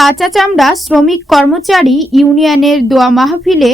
কাঁচা চামড়া শ্রমিক কর্মচারী ইউনিয়নের দোয়া মাহফিলে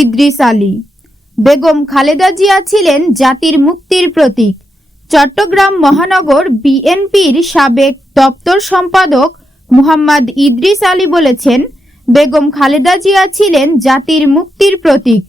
ইদ্রিস আলী। বেগম খালেদা জিয়া ছিলেন জাতির মুক্তির প্রতীক। চট্টগ্রাম মহানগর বিএনপির সাবেক দপ্তর সম্পাদক মুহাম্মদ ইদ্রিস আলী বলেছেন, বেগম খালেদা জিয়া ছিলেন জাতির মুক্তির প্রতীক।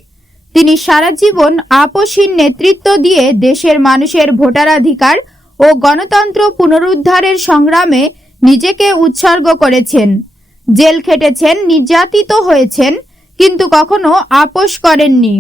তিনি সারা জীবন আপসীন নেতৃত্ব দিয়ে দেশের মানুষের ভোটাধিকার ও গণতন্ত্র পুনরুদ্ধারের সংগ্রামে নিজেকে উৎসর্গ করেছেন। জেল খেটেছেন, নির্যাতিত হয়েছেন, কিন্তু কখনো আপোষ করেননি।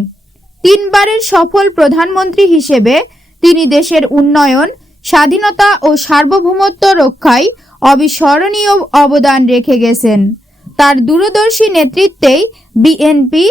তিনবারের সফল প্রধানমন্ত্রী হিসেবে তিনি দেশের উন্নয়ন, স্বাধীনতা ও সার্বভৌমত্ব রক্ষায় অবিস্মরণীয় অবদান রেখে গেছেন। তার দূরদর্শী নেতৃত্বেই বিএনপি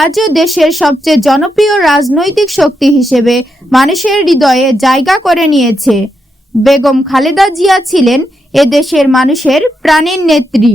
আজও দেশের সবচেয়ে জনপ্রিয় রাজনৈতিক শক্তি হিসেবে মানুষের হৃদয়ে জায়গা করে নিয়েছে। বেগম খালেদা জিয়া ছিলেন এ দেশের মানুষের প্রাণের নেত্রী।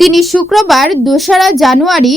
তিনি শুক্রবার দোসরা জানুয়ারি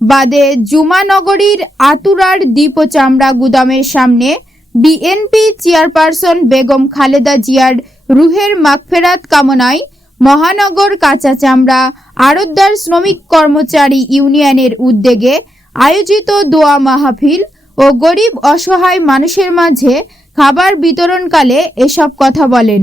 বাদে জুমানগরীর আতুরার দ্বীপ চামড়া গুদামের সামনে বিএনপি চেয়ারপারসন বেগম খালেদা জিয়ার রুহের মাগফেরাত কামনায় মহানগর কাঁচা চামড়া আড়তদার শ্রমিক কর্মচারী ইউনিয়নের উদ্যোগে আয়োজিত দোয়া মাহফিল ও গরিব অসহায় মানুষের মাঝে খাবার বিতরণকালে এসব কথা বলেন।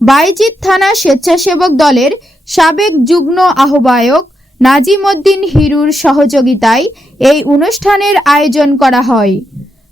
বাইজিৎ থানা স্বেচ্ছাসেবক দলের সাবেক যুগ্ম আহ্বায়ক নাজিম উদ্দিন হিরুর সহযোগিতায় এই অনুষ্ঠানের আয়োজন করা হয়।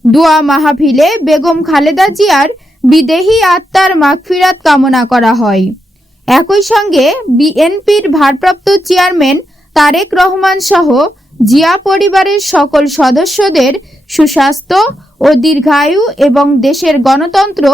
দোয়া মাহফিলে বেগম খালেদা জিয়ার বিদেহী আত্মার মাগফিরাত কামনা করা হয়। একই সঙ্গে বিএনপির ভারপ্রাপ্ত চেয়ারম্যান তারেক রহমান সহ জিয়া পরিবারের সকল সদস্যদের সুস্বাস্থ্য ও দীর্ঘায়ু এবং দেশের গণতন্ত্র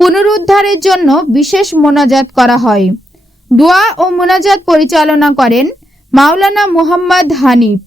পুনরুদ্ধারের জন্য বিশেষ মোনাজাত করা হয়। দোয়া ও মোনাজাত পরিচালনা করেন মাওলানা মুহাম্মদ হানিফ।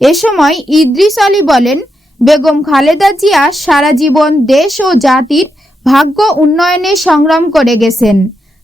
এ সময় ইদ্রিস আলী বলেন, বেগম খালেদা জিয়া সারা জীবন দেশ ও জাতির ভাগ্য উন্নয়নে সংগ্রাম করে গেছেন।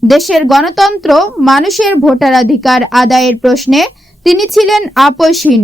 দেশের গণতন্ত্র, মানুষের ভোটাধিকার আদায়ের প্রশ্নে তিনি ছিলেন আপসীন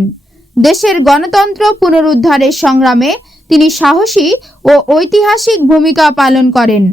দেশের গণতন্ত্র পুনরুদ্ধারের সংগ্রামে তিনি সাহসী ও ঐতিহাসিক ভূমিকা পালন করেন।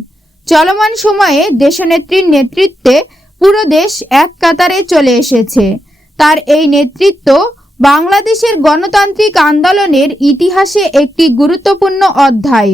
চলমান সময়ে দেশনেত্রীর নেতৃত্বে পুরো দেশ এক কাতারে চলে এসেছে। তার এই নেতৃত্ব বাংলাদেশের গণতান্ত্রিক আন্দোলনের ইতিহাসে একটি গুরুত্বপূর্ণ অধ্যায়।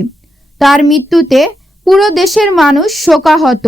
তার মৃত্যুতে পুরো দেশের মানুষ শোকাহত।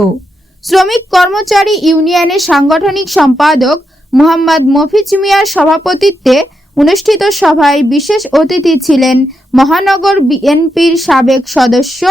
শ্রমিক কর্মচারী ইউনিয়নের সাংগঠনিক সম্পাদক মোহাম্মদ মফিজ মিয়ার সভাপতিত্বে অনুষ্ঠিত সভায় বিশেষ অতিথি ছিলেন মহানগর বিএনপির সাবেক সদস্য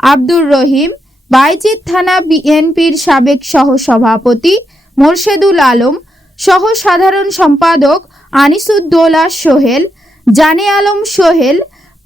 আব্দুর রহিম বাইজিৎ থানা বিএনপির সাবেক সহ সভাপতি মোরশেদুল আলম সহ সাধারণ সম্পাদক আনিসুদ্দৌলা সোহেল, জানে আলম সোহেল,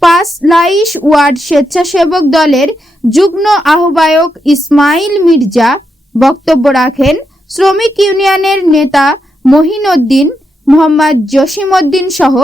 পাঁচ লাইশ ওয়ার্ড স্বেচ্ছাসেবক দলের যুগ্ম আহ্বায়ক ইসমাইল মির্জা বক্তব্য রাখেন শ্রমিক ইউনিয়নের নেতা মহিনউদ্দিন মোহাম্মদ জসিমউদ্দিন সহ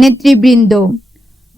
নেতৃবৃন্দ।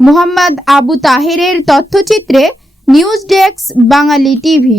মোহাম্মদ আবু তাহেরের তথ্যচিত্রে নিউজ ডেস্ক বাঙালি টিভি।